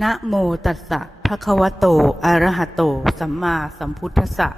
นะโมตัสสะภะคะวะโต อะระหะโต สัมมาสัมพุทธัสสะ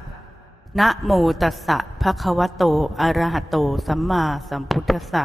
นะโมตัสสะภะคะวะโต อะระหะโต สัมมาสัมพุทธัสสะ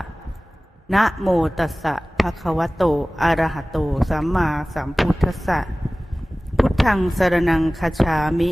นะโมตัสสะภะคะวะโต อะระหะโต สัมมาสัมพุทธัสสะ พุทธังสรนังคาชามิ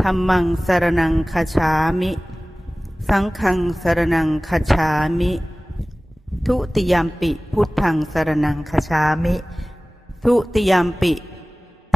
ธัมมังสรนังคาชามิ สังฆังสรนังคาชามิ ทุติยามปิ พุทธังสรนังคาชามิ ทุติยมปิ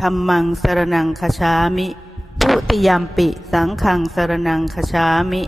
ธรรมังสรนังคชามิ ทุติยมปิสังฆังสรนังคชามิ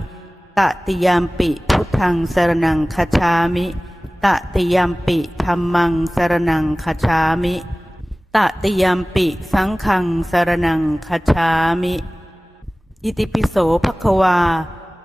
ตติยมปิพุทธังสรนังคชามิตติยมปิธรรมังสรนังคชามิตติยมปิสังฆังสรนังคชามิ อิติปิโสภควา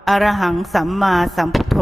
อรหังสัมมาสัมพุทโธ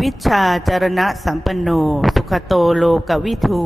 วิชาจารณะสัมปันโน สุขโตโลกวิทู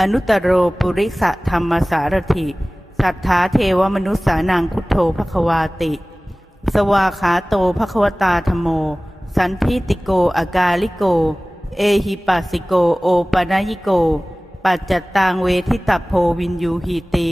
อนุตตรโรปุริสะธรรมสารถิสัทธาเทวมนุษสานังพุทโธภควาติ สวาขาโตภควตาธโม สันทิติโกอากาลิโก เอหิปัสสิโกโอปนยิโก ปัจจัตตังเวทิตโพวินยูหีติ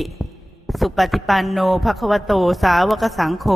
สุปฏิปันโนภควโตสาวกสังโฆ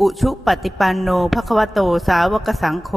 อุชุปฏิปันโนภควโตสาวกสังโฆ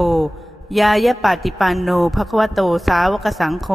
ยายปฏิปันโนภควโตสาวกสังโฆ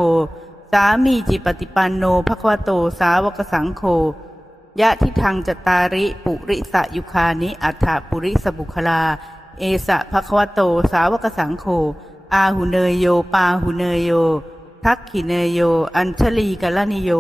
ามีจิปฏิปันโนภควโตสาวกสังโฆยะทิทางจตาริปุริสยุคานิอัฏฐปุริสบุคลา เอสะภควโตสาวกสังโฆอาหุเนยโยปาหุเนยโย ทักขิเนยโย อัญชลีกัลนิโย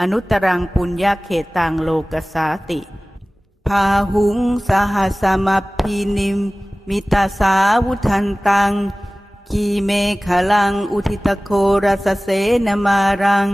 อนุตรังปุญญาเขตังโลกสาติ พาหุงสหสมัพพินิม มิตาสาวุทันตัง กีเมขลัง อุทิตโครัสเสนมารัง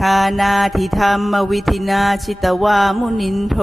ทานาทิธรรมวิธินาชิตวามุนินโท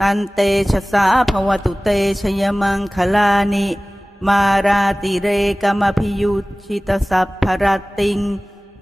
ตันเตชะสาภวตุเตชยมังคลานิ มาราติเรกมพิยุชิตสัพพรตติง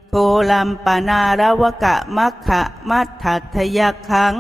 โทลัมปนารวกะมัคคะมัทถัทยักขัง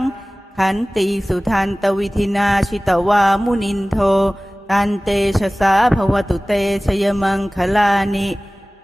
ขันติสุทันตวิธินาชิตวามุนินโท ตันเตชะสาภวตุเตชยมังคลานิ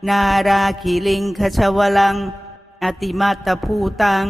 นาราคิลิงคชวลัง อติมาตภูตัง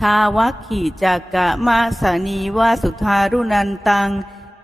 ทาวัคขีจักกะมาสานีวาสุทารุนันตัง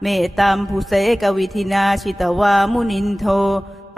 เมตัมภูเสกวิธินาชิตวามุนินโท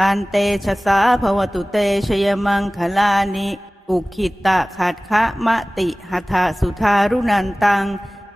ตันเตชะสาภวตุเตชยมังคลานิ อุคิตะขัดคะมะติหัทสุทารุนันตัง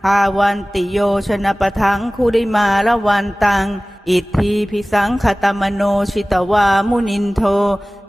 ภาวันติโยชนะปะทังคุริมาละวันตัง อิทธิพิสังขตมโนชิตวามุนินโท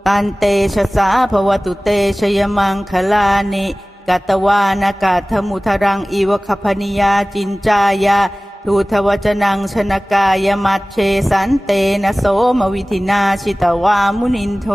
ตันเตชะสาภวตุเตชยมังคลานิกัตวานากาธมุทรังอีวคพนิยาจินจายาทูทวจนังชนกายมัตเชสันเตนะโสมวิธินาชิตวามุนินโท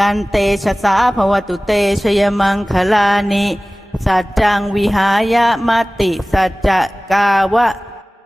ตันเตชะสาภวตุเตชยมังคลานิ สัจจังวิหายมติสัจจกาวะ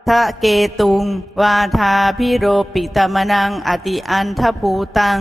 ทะเกตุง วาทาพิโรปิตมนัง อติอันทภูตัง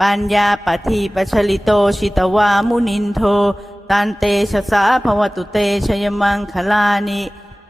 ปัญญาปฏิปัชลิโตชิตวามุนินโท ตันเตชะสาภวตุเตชยมังคลานิ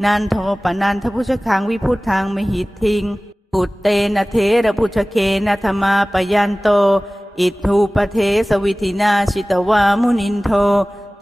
นันโทปนันทพุชคังวิพุทธังมหิทิง ปุตเตนะเทระพุชเคนะธรรมาปยันโต อิทธุปเทสวิธินาชิตวามุนินโท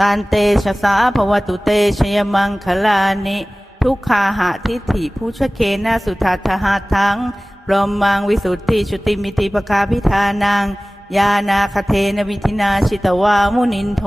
ตันเตชะสาภวตุเตชยมังคลานิทุกขาหะทิฏฐิผู้ชเคนะสุทัทหะทั้งพรหมังวิสุทธิชุติมิติปคาพิธานังยานาคเทนวิธินาชิตวามุนินโท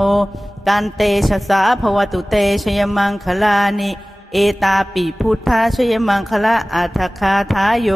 ตันเตชะสาภวตุเตชยมังคลานิ เอตาปิพุทธาชยมังคละอัฏฐคาทายโย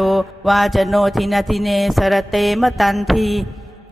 วาจโนทินาทิเนสรเตมตันที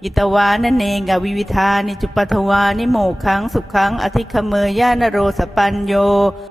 อิตวานนันเนงอวิวิธานิจุปัทวานิโมขังสุขังอธิคเมยยานโรสปัญโย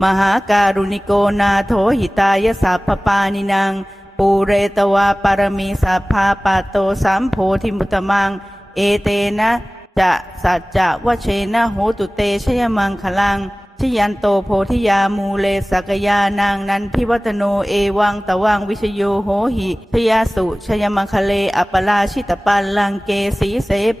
มหาการุณิโกนาโถหิตายสัพพปานินางปูเรตวาปารมีสัพพาปาโตสัมโพธิมุตมัง เอเตนะจะสัจจะวเชนะโหตุเตชยมังคลัง ชยันโตโพธิยามูเลสกยานางนันทิวัตโนเอวังตะวังวิชโยโหหิชยาสุชยมังคะเลอัปลาชิตปัลลังเกสีเสป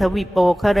ทวิโปคะเร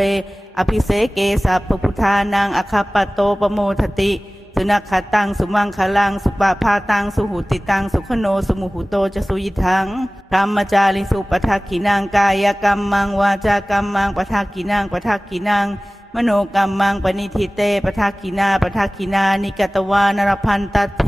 อภิเสเกสัพพพุทธานางอคาปโตปโมทติสุนักขตังสุมังคลังสุปาพาตังสุหุติตังสุขโนสุมุหุโตจะสุยิทังพรหมจาริสุปทักขินางกายกรรมมังวาจากรรมมังปทักขินางปทักขินาง มโนกรรมังปณิทิเตปทักขินาปทักขินานิกตวานรพันตเท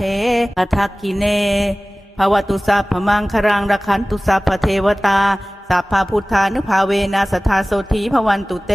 ปทักขิเนภวตุสัพพมังครังรคันตุสัพพเทวตาสัพพพุทธานุภาเวนะสทธาโสธีภวันตุเต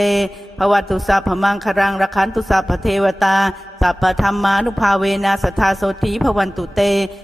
ภวตุสัพพมังครังรคันตุสัพพเทวตาสัพพธรรมานุภาเวนะสทธาโสธีภวันตุเต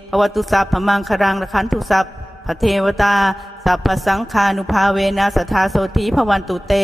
ภวตุสัพพมังครังรคันตุสัพพเทวตาสัพพสังฆานุภาเวนะสทธาโสธีภวันตุเต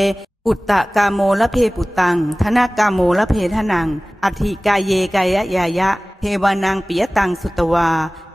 อุตตะกาโมละเพปุตัง ธนากาโมละเพทนังอัฏฐิกายเยกายะยายะ เทวานังปิยตังสุตวา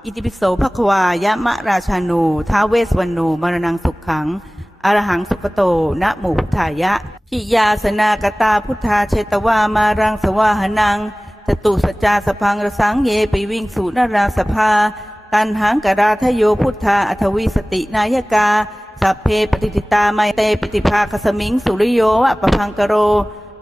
อิติปิโสภควายะมะราชาโนท้าเวสวรรณโนมรณังสุขขังอรหังสุขโต นะหมู่พุทธายะชิยาสนากตาพุทธาเชตวามารังสวาหนังจตุสจาสพังระสังเยไปวิ่งสู่นราสภา ตันหังกราทโยพุทธาอัทวิสตินายกา สัพเพปฏิทิตาไมเตปิติภาคสมิง สุริโยวะปพังกโร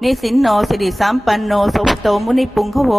นิสินโนสิริสัมปันโนโสภโตมุนิปุงขโว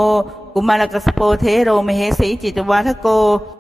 กุมารกัสโปเทโรมเหสีจิตวาทโก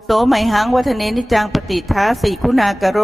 โสไมหังวัฒเนนิจังปฏิทาสีคุณากโร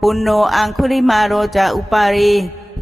ปุณโนอังคุริมาโรจาอุปารี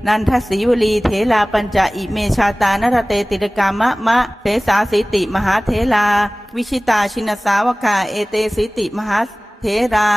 นันทศีวลีเทลาปัญจอิเมชาตานรเตติรกามะมะเทสาสิติมหาเทลา วิชิตาชินสาวกาเอเตสิติมหาเทรา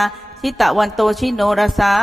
ชิตะวันโตชิโนรสา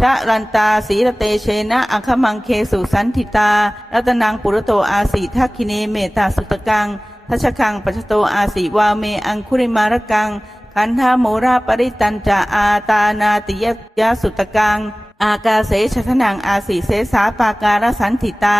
ชะรันตาสีระเตเชนะ อังคมังเคสุสันทิตา รัตนังปุรโตอาสีทักคิเนเมตตาสุตกังทัชคังปัจโตอาสีวาเมอังคุริมารกัง คันธาโมราปริตันจาอาตานาติยยะสุตกัง อากาเสชทนังอาสีเสสาปาการสันติตา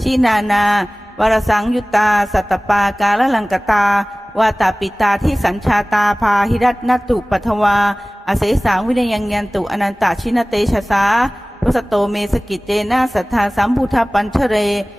ชินานาวรสังยุตตาสัตตปาการลังกตาวาตาปิตาที่สัญชาตาพาหิรัตนตุปัทวา อาเสสางวินยังยันตุอนันตชินเตชะสาพระสโตเมสกิจเจนะสัทธาสัมพุทธปัญชเร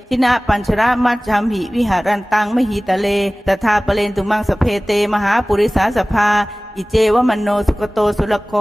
ทินะปัญชระมัจฉามหิวิหารันตังมหิตะเลตถาปเลนตุมังสเพเต มหาปุริสาสภา อิเจวมโนสุกโตสุลโค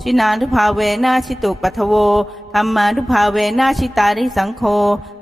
ชินานุภาเวนาชิตุปัทโวธรรมานุภาเวนาชิตาริสังโฆ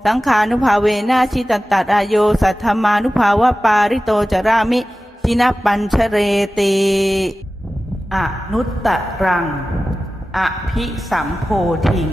สังขานุภาเวนาชิตันตรายโยสัทธรรมานุภาวะปาริโตจรามิชินะปัญชเรเต อนุตตรัง อภิสัมโพธิง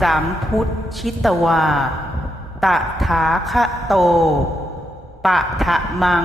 สัมพุทชิตวา ตถาคะโต ปะทะมัง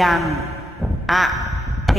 ยังอะเท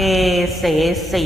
เสสิ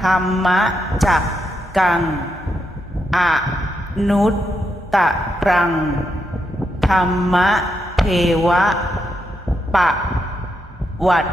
ธรรมจักกัง อนุตตะรัง ธรรมเทวะ ปะ วัด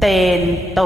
เตนโต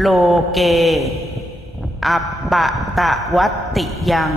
โลเก อัปปะตะวัตติยัง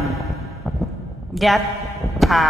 ยัตถา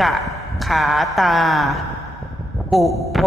กะขาตา อุโพ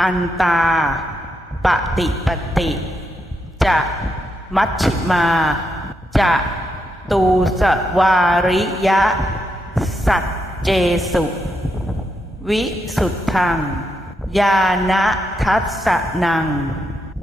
อันตา ปฏิปติ จะมัชชิมา จะตูสวาริยะ สัจเจสุ วิสุทธัง ญาณทัสสนัง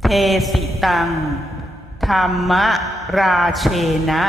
เทสิตัง ธรรมราเชนะ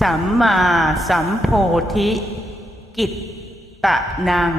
สัมมาสัมโพธิ กิตตะนัง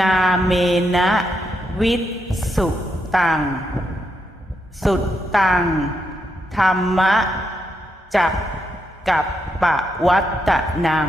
นาเมนะวิสุตัง สุดตัง ธรรมะจักกับปะวัตตะนัง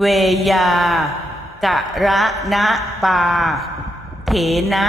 เวยากะระนะปา เถนะ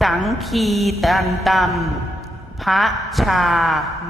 สังคีตันตัมพระชา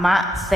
มะเส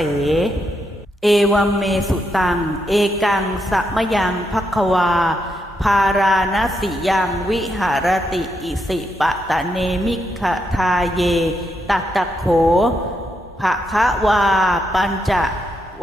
เอวัมเมสุตัง เอกังสะมยังพักวา พาราณสิยังวิหารติอิสิปะตะเนมิขทาเย ตัตะโขภะคะวา ปัญจ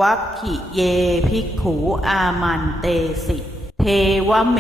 วัคคิเยภิกขูอามันเตสิ เทวเม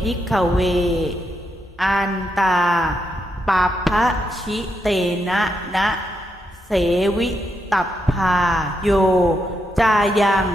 ภิกขเว อันตาปาพะชิเตนะนะ เสวิตัพพาโย จายัง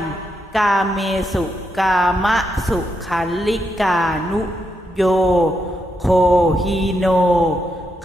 กาเมสุกามะสุขันลิกานุโย โคฮีโน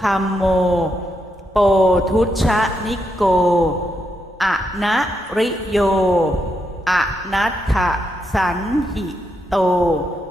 คัมโม โปทุชะนิโกอะนะริโยอะนัตถะสันหิโต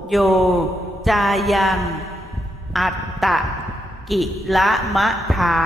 โย จายัง อัตตะกิละมะถา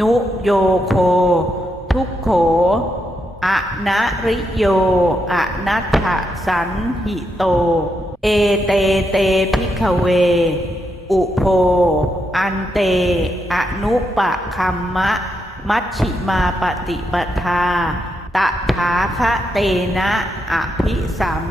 นุโยโค ทุกโขอะนะริโยอะนัตสันหิโต เอเตเตพิกเว อุโพ อันเต อนุปะคัมมะ มัชชิมาปฏิปทา ตถาคะเตนะอภิสัม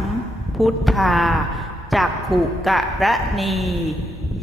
พุทธาจักขุกะระนี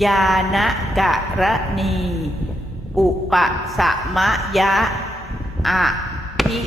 ยานะกะระนีอุปสมะยะอะพิ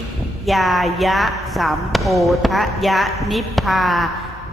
ยายะสัมโพธยะนิพพา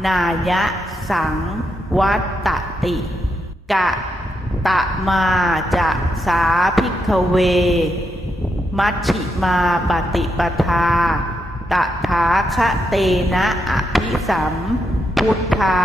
นายะสังวัตติ กะตะมาจะสาพิกเว มัชชิมาปฏิปทา ตถาคะเตนะอภิสัมพุทธา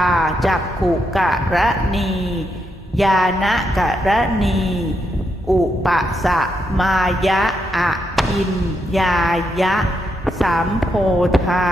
จักขุกะระนี ยานะกะระนีอุปสะมายะอะพินยายะสัมโพธา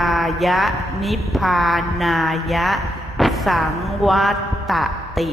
ยะ นิพพานายะ สังวัตตติ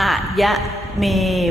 อะยะเม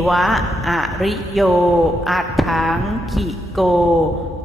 วะอะริโย อัฏฐังขิโก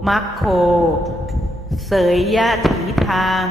มัคโค เสยยะถีทาง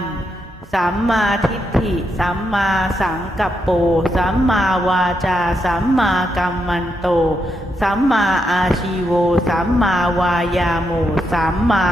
สัมมาทิฏฐิ สัมมาสังกัปโป สัมมาวาจา สัมมากัมมันโต สัมมาอาชีโว สัมมาวายาโม สัมมา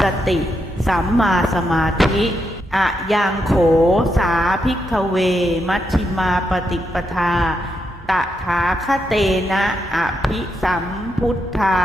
สติ สัมมาสมาธิอะยังโขสาพิกเว มัชชิมาปฏิปทา ตถาคเตนะอภิสัมพุทธา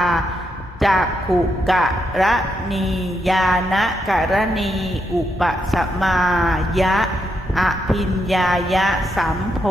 จากขุกะระนียานะกะระนีอุปสมายะอภิญญายะสัมโพ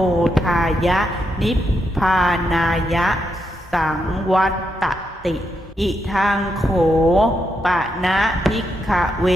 ธายะ นิพพานายะ สังวัตตติ อิทางโขปะนะพิกขเว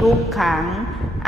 ทุกขัง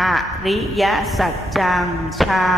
อริยสัจจัง ชา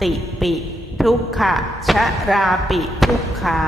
ติปิ ทุกขะชะราปิทุกขา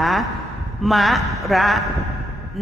มะระ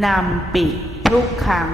นำปิทุกขัง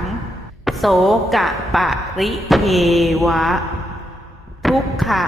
โสกะปะริเทวะ ทุกขะ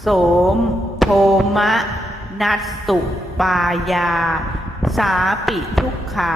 โสม โทมะ นัสสุปายา สาปิทุกขา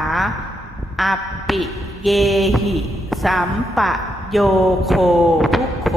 อัปปิเยหิสัมปะโยโคทุกโข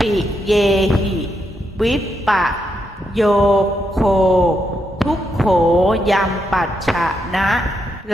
ปิเยหิ วิปปะ โยโค ทุกโขยัมปัจฉะนะ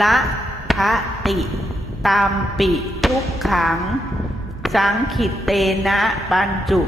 ละ ทะติ ตามปิทุกขัง สังขิตเตนะปัญจุ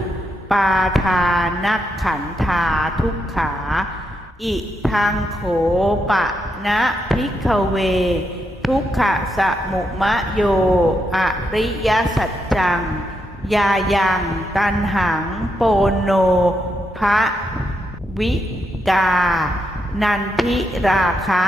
ปาทานักขันธาทุกขา อิทางโขปะนะพิกเว ทุกขะสะมุมะโย อริยสัจจัง ยายังตันหังโปโนภะวิกา นันทิราคะ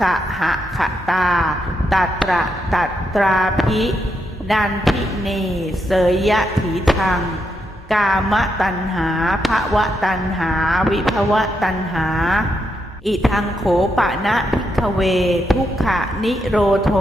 สหขตาตัตระตัตราภินันทิเนเสยยะถีทังกามตัณหาภวะตัณหา วิภวะตัณหา อิทังโขปะนะพิกเว ทุกขะนิโรโท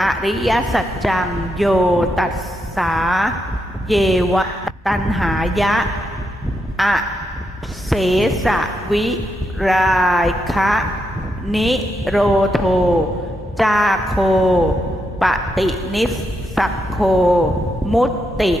อริยสัจจังโยตัสสา เยวะตัณหายะ อะเสสะวิรายคะ นิโรโท จาโค ปฏินิสสักโค มุตติ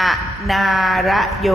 อะนาระโย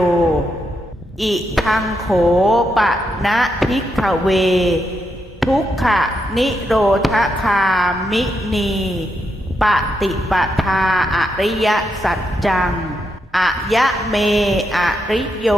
อิทังโขปะนะพิกเว ทุกขะนิโรธคามินีปฏิปทาอริยสัจจังอะยะเม อริโย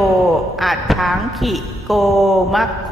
อัฏฐังขิ โกมัคโค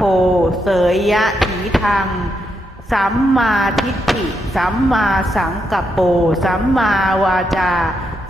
เสยยะถีทังสัมมาทิฏฐิ สัมมาสังกัปโป สัมมาวาจา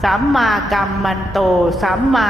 สัมมากัมมันโต สัมมา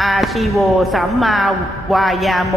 อาชีโว สัมมาวายาโม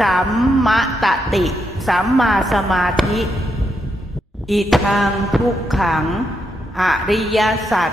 สัมมะตติ สัมมาสมาธิ อิทางทุกขัง อริยสัจ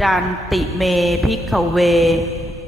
จันติเมพิกเว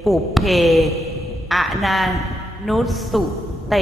ปุเพ อนันนุสสุเต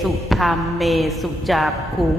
สุธรรมเมสุจักขุง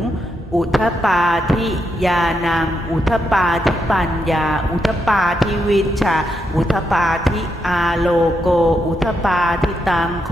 อุทปาทิยานัง อุทปาทิปัญญา อุทปาทิวิชชา อุทปาทิอาโลโก อุทปาทิตังโค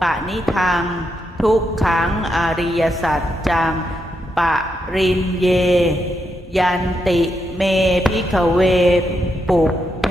ปะนิทัง ทุกขังอริยสัจจัง ปะรินเย ยันติเมพิขเว ปุเพ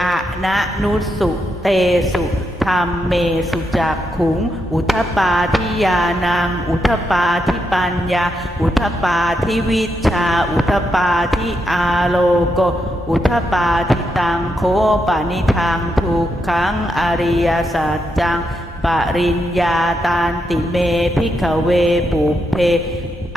อะนะนุสุเตสุ ธรรมเมสุจักขุง อุทปาทิยานัง อุทปาทิปัญญา อุทปาทิวิชา อุทปาทิอาโลโก อุทปาทิตังโคปนิทางทุกขังอริยสัจจัง ปริญญาตานติเมพิขเวปุเพ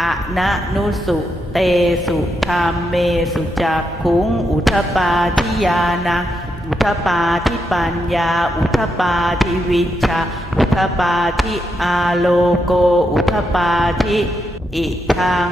อะนะนุสุเตสุธรรมเมสุจักขุง อุทปาทิยานัง อุทปาทิปัญญา อุทปาทิวิชา อุทปาทิอาโลโก อุทปาทิอิทัง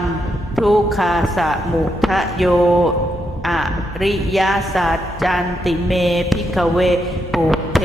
ทุกขาสมุทโยอริยสัจจันติเมพิกเวปุเพ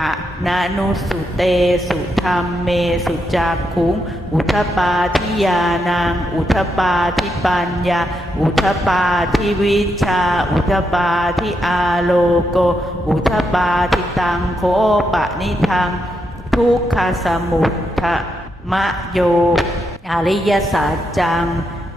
อะนานุสุเตสุธรรมเมสุจักขุง อุทปาทิยานังอุทปาทิปัญญา อุทปาทิวิชา อุทปาทิอาโลโก อุทปาทิตังโคปะนิทัง ทุกขสมุทมะโย อริยสัจจัง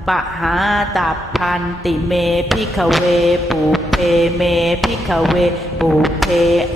ปหาตับพันติเมพิขเวปุเพเมพิขเวปุเพ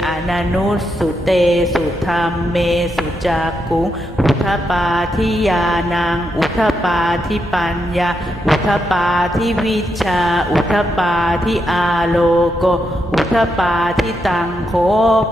อนานุสุเตสุธรรมเมสุจักุงอุทปาทิยานังอุทปาทิปัญญา อุทปาทิวิชา อุทปาทิอาโลโก อุทปาทิตังโค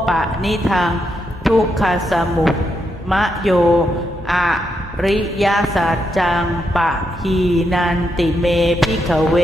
ปะนิทังทุกขสมุมะโยอะ ริยสัจจังปะหีนันติเมพิขเว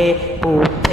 ปุเพ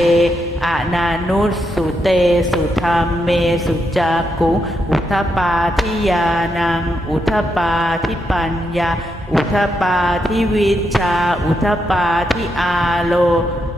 อนานุสุเตสุธรรมเมสุจักกุอุทปาทิยานัง อุทปาทิปัญญา อุทปาทิวิชา อุทปาทิอาโล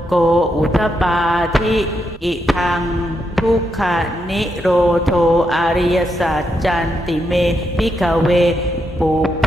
โกอุทปาทิอิทังทุกขนิโรโทอริยสัจจันติเมพิกเว ปุเพ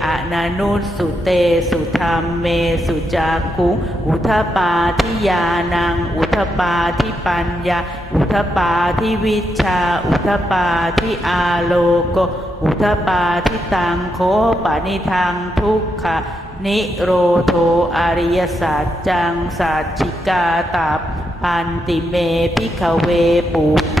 อะนานุสุเตสุธรรมเมสุจักขุงอุทปาทิยานัง อุทปาทิปัญญา อุทปาทิวิชา อุทปาทิอาโลโก อุทปาทิตังโคปนิทังทุกขะนิโรโทอริยสัจจังสัจจิกาตับพันติเมพิขเวปุเพ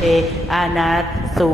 อนัสสุ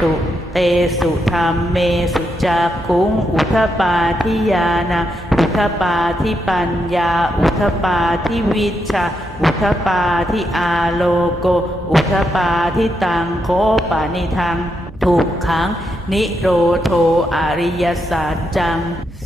สุ เตสุธรรมเมสุจักขุงอุทปาทิยานาอุทปาทิปัญญา อุทปาทิวิชาอุทปาทิอาโลโก อุทปาทิตังโคปานิทังถูกขัง นิโรโทอริยสัจจัง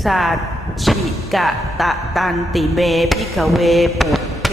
สัจฉิกะตะตันติเมพิขเวปุเพ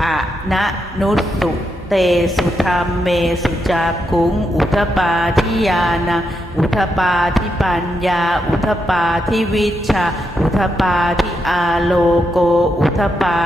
อะนะนุสุ เตสุธรรมเมสุจักขุง อุทปาทิยานาอุทปาทิปัญญา อุทปาทิวิชา อุทปาทิอาโลโก อุทปา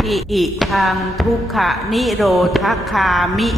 ทิอิทังทุกขะนิโรธคามิ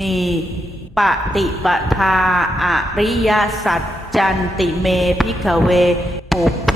นีปฏิปทาอริยสัจจันติเมพิขเวปุเพ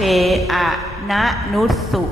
อะนะนุสุ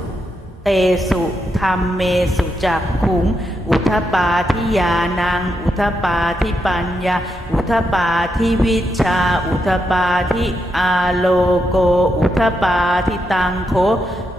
เตสุธรรมเมสุจักขุง อุทปาทิยานัง อุทปาทิปัญญา อุทปาทิวิชา อุทปาทิอาโลโก อุทปาทิตังโค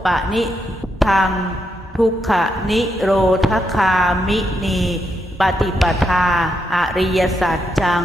ปะนิทังทุกขนิโรธคามินี ปฏิปทา อริยสัจจัง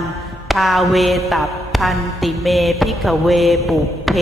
ภาเวตับพันติเมพิขเวปุเพ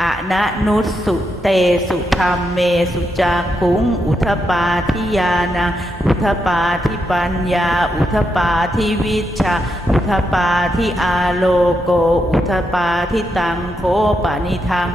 อะนะนุสุเตสุธรรมเมสุจักุง อุทปาทิยานังอุทปาทิปัญญา อุทปาทิวิชาอุทปาทิอาโลโก อุทปาทิตังโคปานิทัง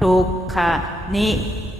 ทุกขนิ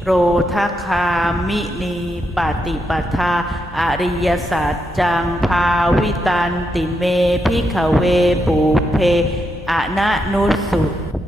โรธคามินีปฏิปทา อริยสัจจังภาวิตันติเมพิขเวปุเพอนะนุสสุ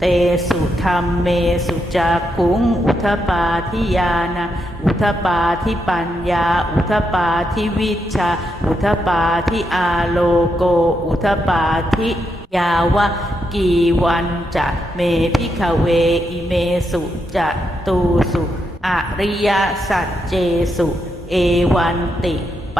เตสุธรรมเมสุจักขุง อุทปาทิยานาอุทปาทิปัญญา อุทปาทิวิชา อุทปาทิอาโลโก อุทปาทิยาวะกีวันจะเมพิขเวอิเมสุจะตูสุอริยสัจเจสุ เอวันติป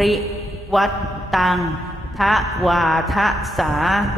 ริวัตตัง ทะวาทะสา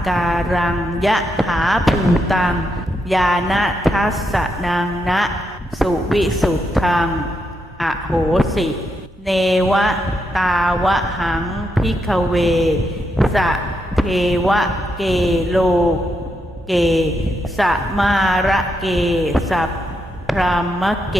การังยะถาภูตัง ยานะทัสสนังนะสุวิสุทธัง อโหสิ เนวะตาวะหังพิกเว สะเทวะเกโลเกสะมาระเก สัพพรามเก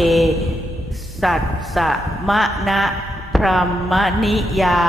สัตสะมะนะพรมนิยา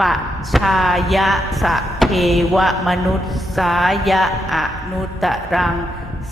ปะชายะสะเทวมนุษสายะอนุตรัง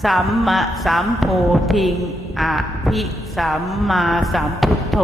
สัมมะสัมโพธิงอภิสัมมาสัมพุทโธ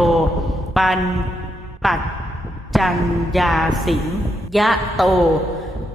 ปันปัจจัญญาสิงยะโต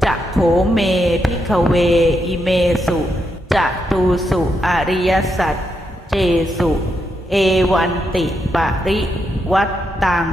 จะโขเมพิขเวอิเมสุจะตูสุอริยสัจเจสุ เอวันติปริวัตตัง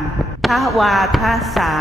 ทวาทสา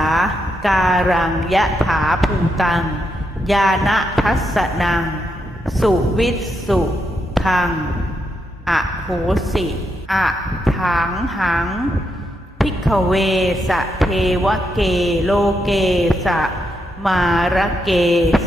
การังยะถาภูตัง ยานะทัสนัง สุวิสุทังอะโหสิอะถังหัง พิกเวสะเทวเกโลเกสะมาระเก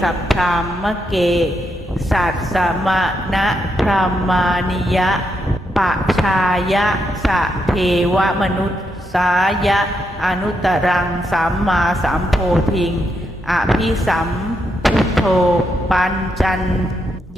สัพพรามะเก สัตสมะนะพรมานิยะปะชายะสะเทวมนุษสายะ อนุตตรังสัมมาสัมโพธิง อภิสัมพุทโธปัญจัญ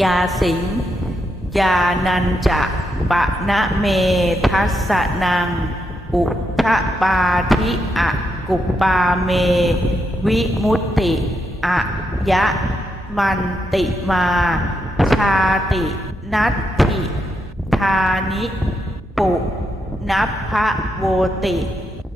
ญาสิงยานันจะปะนะเมทัสสนัง อุทะปาทิอะกุปปาเม วิมุตติอะยะมันติมา ชาตินัตถิ ทานิ ปุนับพะโวติ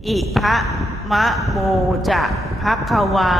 อิพะมะโมจะภควา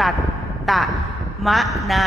ตัตตะมะนา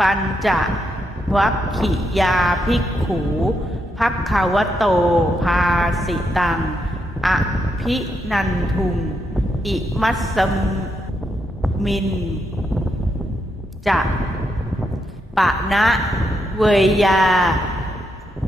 ปัญจวัคขิยาภิกขูพักขาวโตภาสิตังอภินันทุง อิมัสสมินจะปะนะเวยา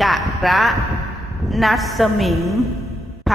กะระนัสมิง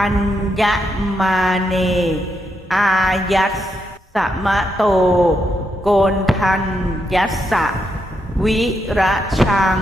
พัญญมาเน อายัสสมะโต โกนทันยัสสะวิระชัง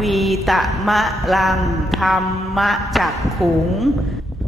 วีตะมะลังธรรมะจักขุง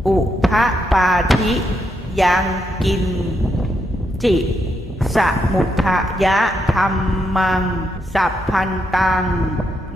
อุทะปาธิยังกิน จิสมุทะยะธรรมัง สัพพันตัง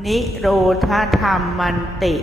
นิโรธธรรมมันติ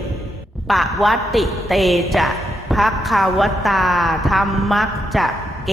ปะวัติเตจะ พักขาวตาธรรมมักจะเก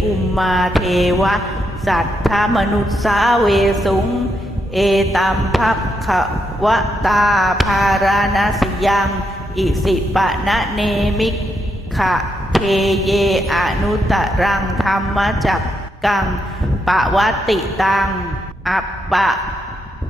ปุมมาเทวะ สัทธมนุษสาเวสุง เอตัมพักขวตาภาราณสิยัง อิสิปะนะเนมิกขะเทเยอนุตรังธรรมจักกังปะวติตัง อัปปะ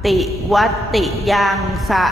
ติวัตติยังสะ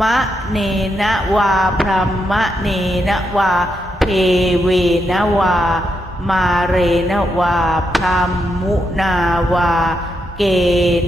มะเนนะวาพรหมะเนนะวาเพเวนะวา มาเรนะวาพรหมุนาวา เก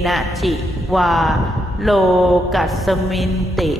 นะจิวา โลกัสมินติ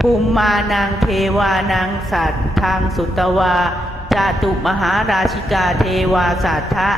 ภูมิมานังเทวานังสัตทางสุตวาจตุมหาราชิกาเทวาสัทธะ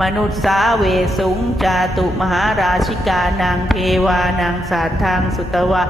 มนุษย์สาเวสุงจาตุมหาราชิกานางเทวานางสัตทางสุตวา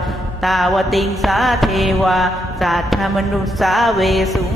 ตาวติงสาเทวาสัทธมนุษย์สาเวสุง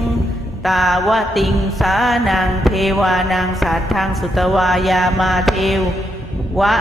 ตาวติงสานางเทวานางสัตทางสุตวายามาเทววะ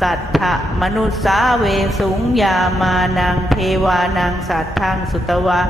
สัทธมนุษสาเวสุงยามานังเทวานังสัตทังสุตวา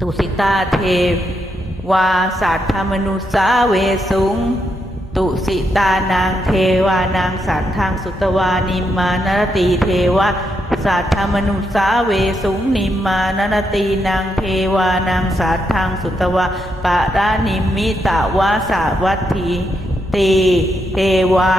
ตุสิตาเทวาสัทธมนุษสาเวสุง ตุสิตานางเทวานางสัตทังสุตวานิมมานรตีเทวะสัทธมนุษสาเวสุงนิมมานรตีนางเทวานางสัตทังสุตวาปะรานิมมิตาวาสาวัตถีตีเทวา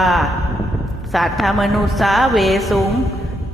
สัทธมนุษสาเวสุง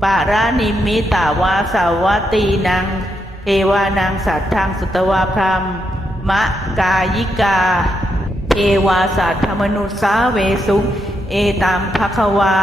ปารานิมมิตาวาสาวัตตีนางเทวานางสัตทังสุตวาพรหมมะกายิกา เทวาสัทธมนุสาเวสุเอตัมภควา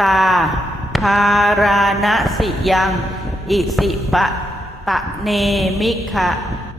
ตาภาราณสิยัง อิสิปะตะเนมิขะ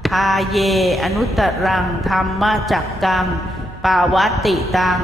ทาเย อนุตรังธรรมจักกัง ปาวัติตัง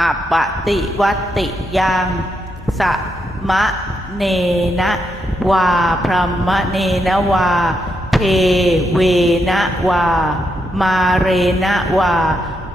อัปติวัตติยังสะมะเนนะวาพรหมเนนะวาเทเวนะวา มาเรณวา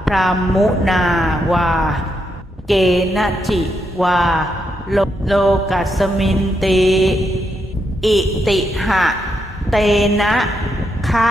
พรามุนาวา เกณจิวา โลโลกัสมินติอิติหะ เตนะคะ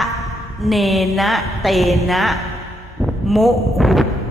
เนนะเตนะ มุหุ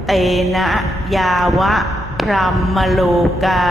เตนะ ยาวะ พรัมมโลกา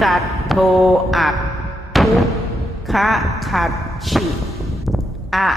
สัตโทอักทุกขะขัดฉิอะ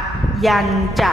ยันจะ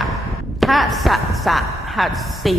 ทะสะสะหัสสี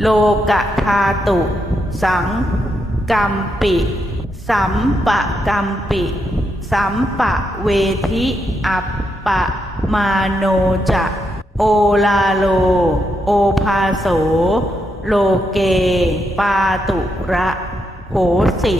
โลกะทาตุ สังกัมปิ สัมปะกัมปิ สัมปะเวทิอัปปะมาโนจะโอลาโล โอภาโส โลเก ปาตุระโหสิ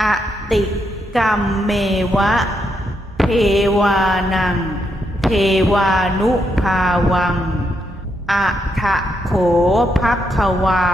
อติกรรมเมวะ เทวานัง เทวานุภาวัง อะทะโขภักควา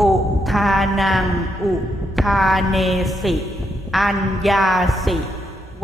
อุทานัง อุทาเนสิ อัญญาสิ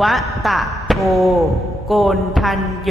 วะตะโพโกนทันโย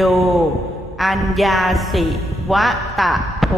อัญญาสิวะตะโพ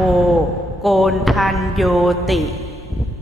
โกนทันโยติ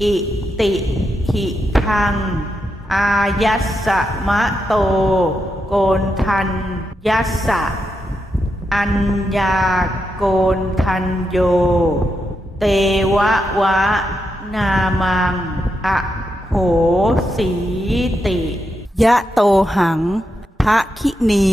อิติหิทัง อายัสสะมะโต โกนทันยัสสะอัญญา โกนทันโย เตวะวะ นามัง อะโหสีติ ยะโตหังพระคินี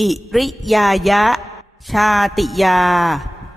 อิริยายะ ชาติยา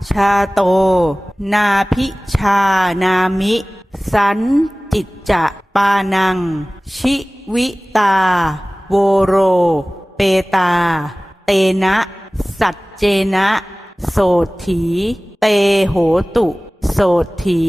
ชาโต นาพิชานามิ สันจิตจะปานัง ชิวิตา โวโร เปตา เตนะ สัจเจนะ โสถี เตโหตุ โสถี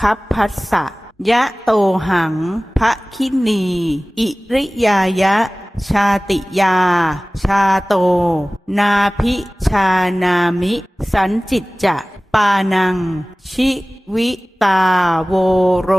คัพพัสสะยะโตหังพระคินี อิริยายะ ชาติยา ชาโต นาพิชานามิ สันจิตจะ ปานัง ชิวิตาโวโร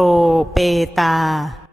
เปตา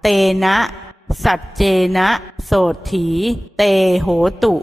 เตนะ สัจเจนะ โสถี เตโหตุ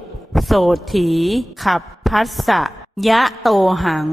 โสถี ขับพัสสะ ยะโตหัง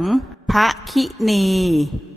พระคินี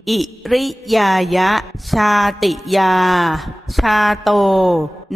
อิริยายะ ชาติยา ชาโต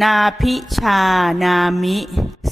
นาพิชานามิ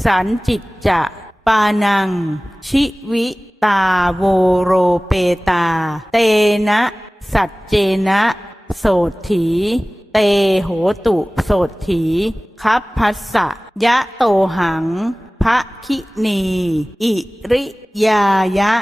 สันจิตจะ ปานัง ชิวิตาโวโรเปตา เตนะ สัจเจนะ โสถี เตโหตุ โสถีคัพพัสสะยะโตหัง พระคินี อิริยายะ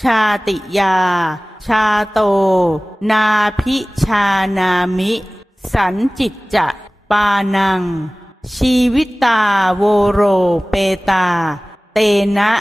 ชาติยา ชาโต นาพิชานามิ สันจิตจะ ปานัง ชีวิตาโวโรเปตา เตนะ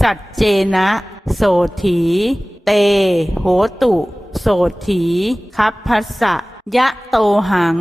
สัจเจนะ โสถี เต โหตุ โสถีคัพพัสสะยะโตหัง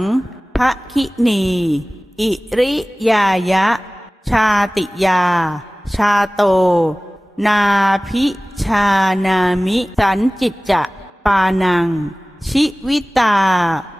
พระคินี อิริยายะ ชาติยา ชาโต นาพิชานามิสันจิตจะปานัง ชิวิตา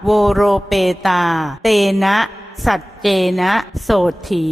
โวโรเปตา เตนะสัจเจนะโสถี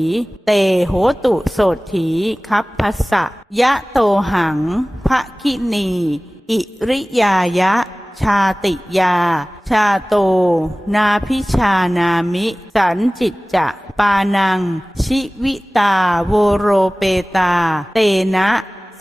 เตโหตุโสถีคัพพัสสะยะโตหังพระคินี อิริยายะ ชาติยา ชาโต นาพิชานามิ สันจิตจะ ปานัง ชิวิตาโวโรเปตา เตนะ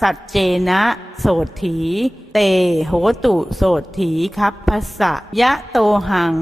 สัจเจนะ โสถี เตโหตุโสถีคัพพัสสะยะโตหัง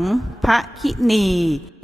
พระคินี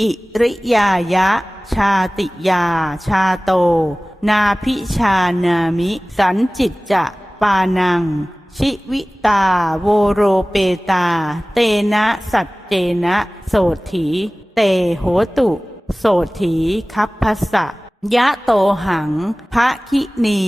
อิริยายะ ชาติยา ชาโต นาพิชานามิ สันจิตจะปานังชิวิตาโวโรเปตา เตนะสัจเจนะ โสถี เตโหตุ โสถีคัพพัสสะยะโตหังพระคินี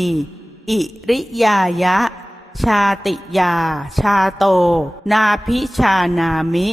อิริยายะ ชาติยา ชาโต นาพิชานามิ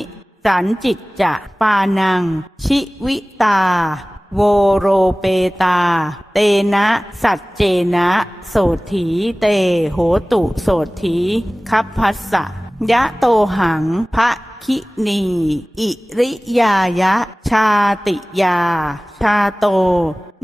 สันจิตจะปานัง ชิวิตา โวโรเปตา เตนะสัจเจนะ โสถีเตโหตุโสถีคัพพัสสะ ยะโตหังพระคินี อิริยายะ ชาติยา ชาโต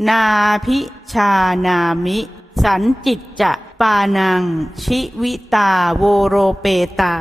นาพิชานามิ สันจิตจะปานัง ชิวิตาโวโรเปตา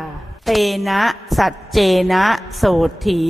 เตนะสัจเจนะ โสถี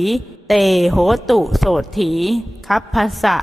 เตโหตุโสถีคัพพสะ